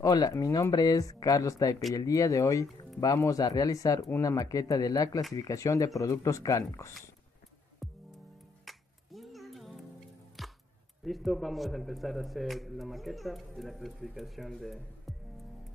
Hola, mi nombre es Carlos Taipe y el día de hoy vamos a realizar una maqueta de la clasificación de productos cárnicos. Listo, vamos a empezar a hacer la maqueta de la clasificación de,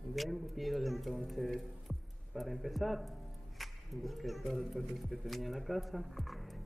de embutidos. Entonces, para empezar, busqué todas las cosas que tenía en la casa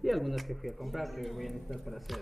y algunas que fui a comprar que voy a necesitar para hacer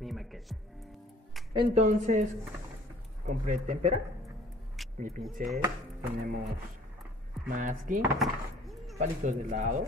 mi maqueta. Entonces, compré tempera mi pincel, tenemos masking, palitos de helado,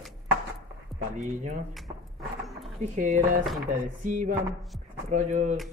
palillos, tijeras, cinta adhesiva, rollos,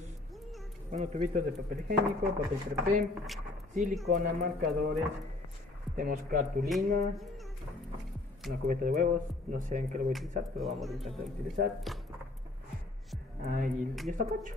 bueno, tubitos de papel higiénico, papel crepé, silicona, marcadores, tenemos cartulina, una cubeta de huevos, no sé en qué lo voy a utilizar, pero vamos a intentar utilizar. Ah, y, y está pacho.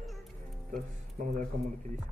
Entonces, vamos a ver cómo lo utilizo.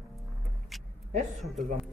Eso, entonces vamos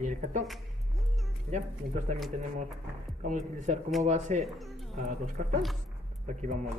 y el cartón. Ya, entonces también tenemos, vamos a utilizar como base a dos cartones. Aquí vamos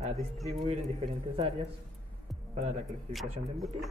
a, a distribuir en diferentes áreas para la clasificación de embutidos.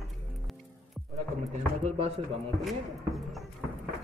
Ahora como tenemos dos bases vamos a unir.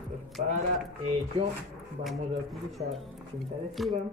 Entonces para ello vamos a utilizar cinta adhesiva.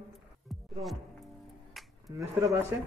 Nuestra base.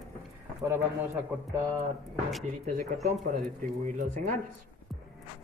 Ahora vamos a cortar unas tiritas de cartón para distribuirlas en áreas.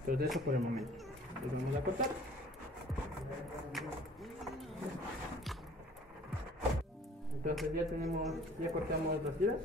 Entonces eso por el momento vamos a cortar. Entonces ya tenemos, ya cortamos las tiras.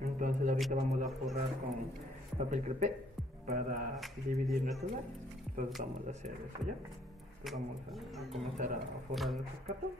Entonces ahorita vamos a forrar con papel crepé para dividir nuestros áreas. Entonces vamos a hacer eso ya. Vamos a, comenzar a, forrar nuestros cartones.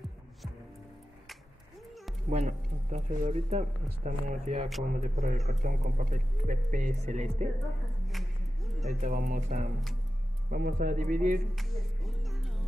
Bueno, entonces ahorita estamos ya acabamos de el cartón con papel crepé celeste. Ahorita vamos a vamos a dividir.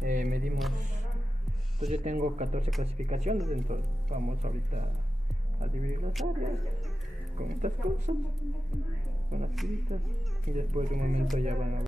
Eh, medimos. Entonces yo tengo 14 clasificaciones entonces vamos ahorita a dividir las áreas con estas cosas con las tiritas y después de un momento ya van a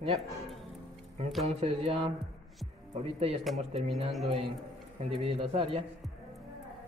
ya. Entonces ya ahorita ya estamos terminando en, en dividir las áreas.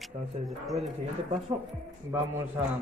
Entonces después del siguiente paso vamos a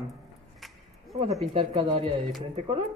vamos a pintar cada área de diferente color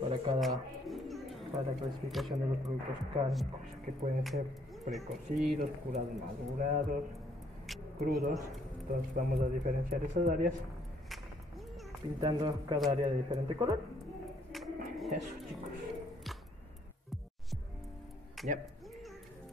para cada para la clasificación de los productos cárnicos que pueden ser precocidos, curados, madurados, crudos. Entonces vamos a diferenciar esas áreas pintando cada área de diferente color. Eso chicos. Ya.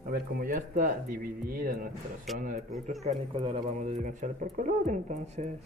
A ver, como ya está dividida nuestra zona de productos cárnicos, ahora vamos a diferenciar por color. Entonces,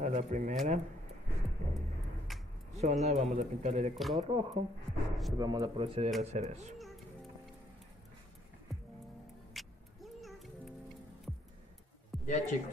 a la primera vamos a pintarle de color rojo y vamos a proceder a hacer eso. Ya chicos.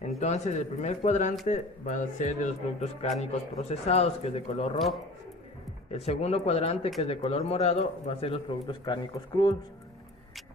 Entonces el primer cuadrante va a ser de los productos cárnicos procesados que es de color rojo. El segundo cuadrante que es de color morado va a ser los productos cárnicos crudos.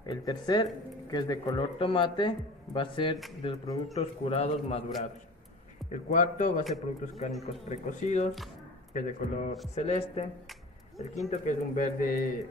El tercer que es de color tomate va a ser de los productos curados madurados. El cuarto va a ser productos cárnicos precocidos que es de color celeste. El quinto que es un verde,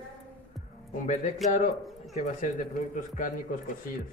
un verde claro, que va a ser de productos cárnicos cocidos.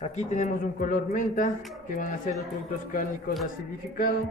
Aquí tenemos un color menta, que van a ser los productos cárnicos acidificados.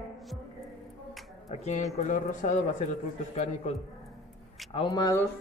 Aquí en el color rosado va a ser los productos cárnicos ahumados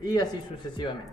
y así sucesivamente.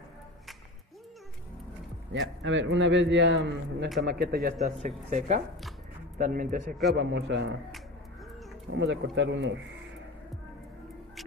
Ya, a ver, una vez ya mm, nuestra maqueta ya está seca, totalmente seca, vamos a vamos a cortar unos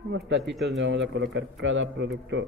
unos platitos donde vamos a colocar cada producto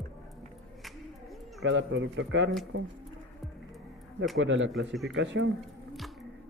cada producto cárnico de acuerdo a la clasificación.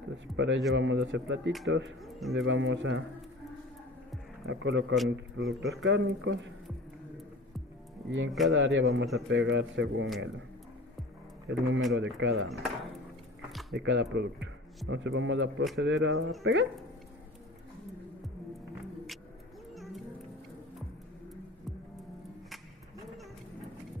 Entonces para ello vamos a hacer platitos donde vamos a, a colocar nuestros productos cárnicos. Y en cada área vamos a pegar según el, el número de cada de cada producto. Entonces vamos a proceder a pegar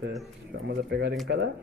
entonces vamos a pegar en cada.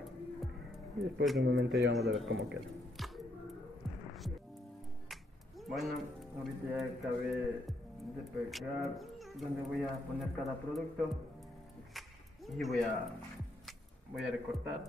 Y después de un momento ya vamos a ver cómo queda. Bueno ahorita ya acabé de pegar donde voy a poner cada producto. Y voy a voy a recortar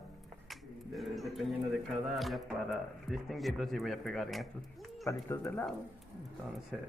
dependiendo de cada área para distinguirlos y voy a pegar en estos palitos de lado. Entonces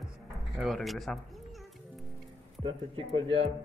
luego regresamos. Entonces chicos ya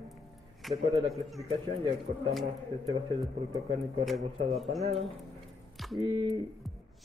de la clasificación ya cortamos este va a ser producto cárnico rebozado apanado y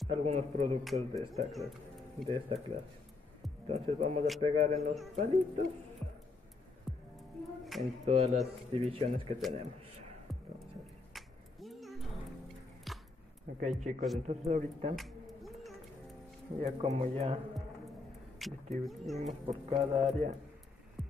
algunos productos de esta clase de esta clase. Entonces vamos a pegar en los palitos en todas las divisiones que tenemos. Ok chicos entonces ahorita ya como ya distribuimos por cada área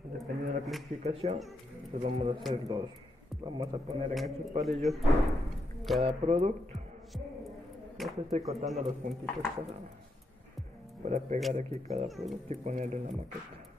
dependiendo de la clasificación pues vamos a hacer dos. Vamos a poner en estos palillos cada producto. Entonces estoy cortando los puntitos para, para pegar aquí cada producto y ponerle en la maqueta.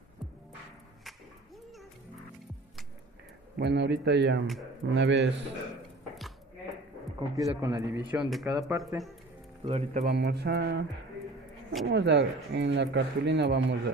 Bueno ahorita ya una vez cumplida con la división de cada parte pues ahorita vamos a vamos a en la cartulina vamos a,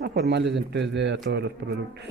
a formarles en 3D a todos los productos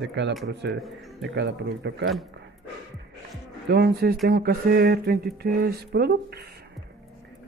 de cada proceso de cada producto cárnico entonces tengo que hacer 33 productos.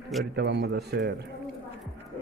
Pues ahorita vamos a hacer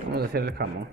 vamos a hacer el jamón.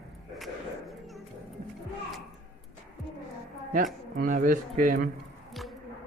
Ya una vez que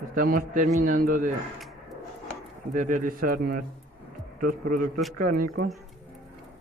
estamos terminando de, de realizar nuestros productos cárnicos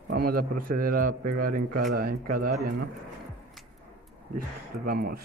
vamos a proceder a pegar en cada en cada área no listo vamos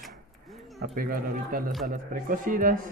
a pegar ahorita las alas precocidas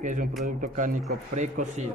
que es un producto cárnico precocido.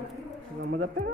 Vamos a pegar.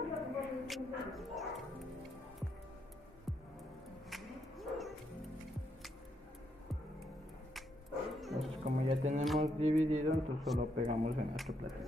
Entonces como ya tenemos dividido entonces solo pegamos en nuestro platito.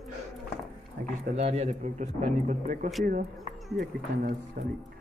Aquí está el área de productos cárnicos precocidos y aquí están las salitas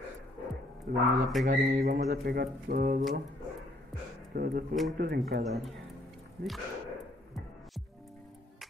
vamos a pegar y vamos a pegar todo todos los productos en cada área.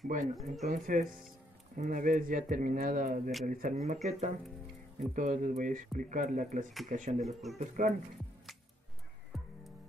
Bueno entonces una vez ya terminada de realizar mi maqueta entonces les voy a explicar la clasificación de los productos cárnicos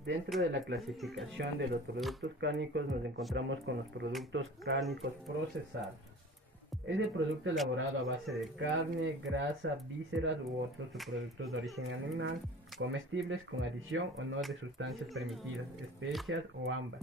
Dentro de la clasificación de los productos cárnicos nos encontramos con los productos cárnicos procesados. Es el producto elaborado a base de carne, grasa, vísceras u otros subproductos de origen animal, comestibles con adición o no de sustancias permitidas, especias o ámbar,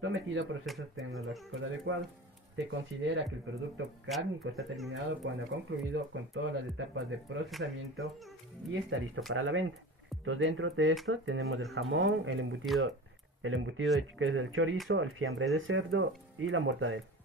sometido a procesos tecnológicos adecuados. Se considera que el producto cárnico está terminado cuando ha concluido con todas las etapas de procesamiento y está listo para la venta. Entonces dentro de esto tenemos el jamón, el embutido, el embutido que es el chorizo, el fiambre de cerdo y la mortadela.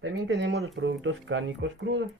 También tenemos los productos cárnicos crudos.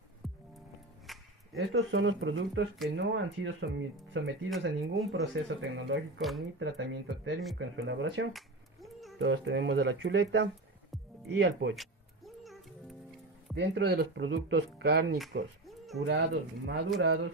Estos son los productos que no han sido sometidos a ningún proceso tecnológico ni tratamiento térmico en su elaboración. Todos tenemos de la chuleta y al pollo. Dentro de los productos cárnicos curados, madurados,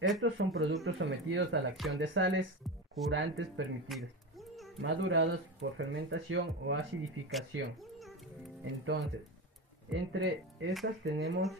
estos son productos sometidos a la acción de sales curantes permitidas, madurados por fermentación o acidificación entonces, entre estas tenemos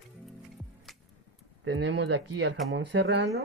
tenemos aquí al jamón serrano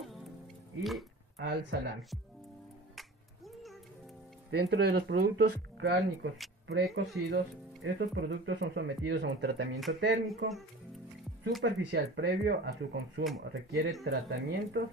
y al salami. Dentro de los productos cárnicos precocidos, estos productos son sometidos a un tratamiento térmico superficial previo a su consumo. Requiere tratamiento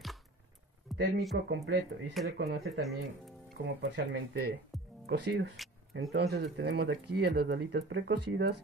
térmico completo y se le conoce también como parcialmente cocidos. Entonces tenemos aquí a las alitas precocidas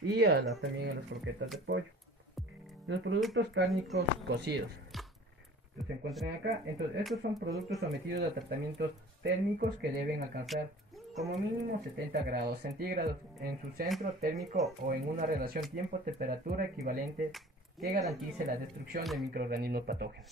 y a las, también a las croquetas de pollo. Los productos cárnicos cocidos se encuentran acá. Entonces estos son productos sometidos a tratamientos térmicos que deben alcanzar como mínimo 70 grados centígrados en su centro térmico o en una relación tiempo-temperatura equivalente que garantice la destrucción de microorganismos patógenos.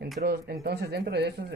Entonces dentro de estos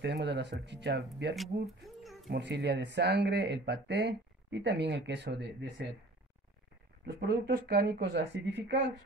tenemos a la salchicha Biergut, morcilla de sangre, el paté y también el queso de, de Los productos cárnicos acidificados.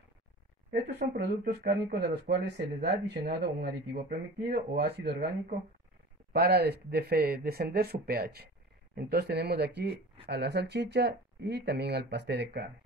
Estos son productos cárnicos a los cuales se les ha adicionado un aditivo permitido o ácido orgánico para descender su pH. Entonces tenemos aquí a la salchicha y también al pastel de carne.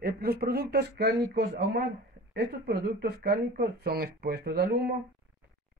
Eh, los productos cárnicos ahumados. Estos productos cárnicos son expuestos al humo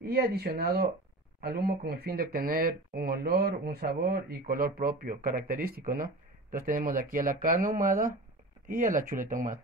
y adicionado al humo con el fin de obtener un olor, un sabor y color propio, característico, ¿no? Entonces tenemos aquí a la carne ahumada y a la chuleta ahumada.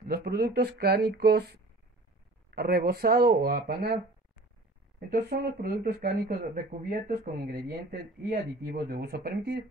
Los productos cárnicos rebozado o apanado. Entonces son los productos cárnicos recubiertos con ingredientes y aditivos de uso permitido.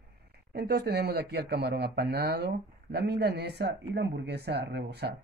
Entonces tenemos aquí el camarón apanado, la milanesa y la hamburguesa rebozada.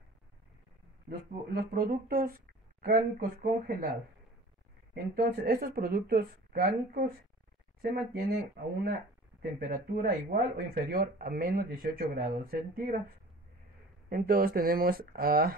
Los, los productos cárnicos congelados. Entonces, estos productos cárnicos se mantienen a una temperatura igual o inferior a menos 18 grados centígrados. Entonces tenemos a,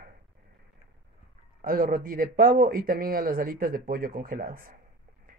a los roti de pavo y también a las alitas de pollo congeladas.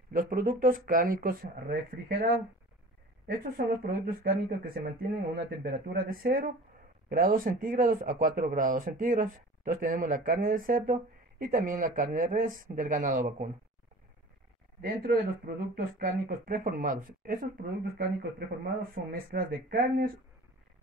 Los productos cárnicos refrigerados. Estos son los productos cárnicos que se mantienen a una temperatura de 0 grados centígrados a 4 grados centígrados. Entonces tenemos la carne de cerdo y también la carne de res del ganado vacuno. Dentro de los productos cárnicos preformados, esos productos cárnicos preformados son mezclas de carnes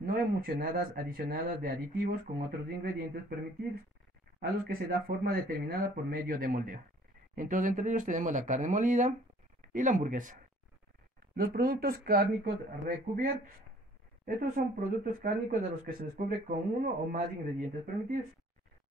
no emulsionadas adicionadas de aditivos con otros ingredientes permitidos, a los que se da forma determinada por medio de moldeo. Entonces, entre ellos tenemos la carne molida y la hamburguesa. Los productos cárnicos recubiertos. Estos son productos cárnicos de los que se descubre con uno o más ingredientes permitidos.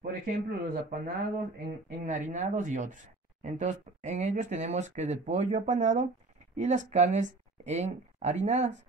Por ejemplo, los apanados, en, enharinados y otros. Entonces, en ellos tenemos que de pollo apanado y las carnes enharinadas.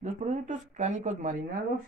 Los productos cárnicos marinados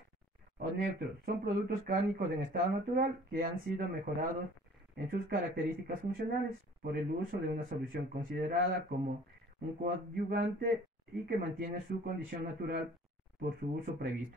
o neutros son productos cárnicos en estado natural que han sido mejorados en sus características funcionales por el uso de una solución considerada como un coadyuvante y que mantiene su condición natural por su uso previsto.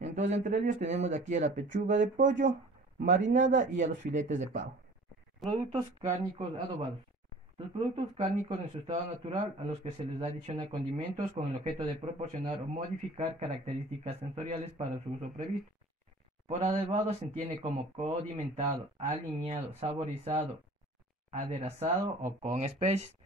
Entonces, entre ellos tenemos aquí a la pechuga de pollo, marinada y a los filetes de pavo. Productos cárnicos adobados. Los productos cárnicos en su estado natural a los que se les adiciona condimentos con el objeto de proporcionar o modificar características sensoriales para su uso previsto. Por adobado se entiende como condimentado, alineado, saborizado, aderezado o con especies.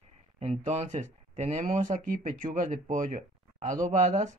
Entonces, tenemos aquí pechugas de pollo adobadas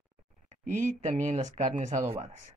y también las carnes adobadas.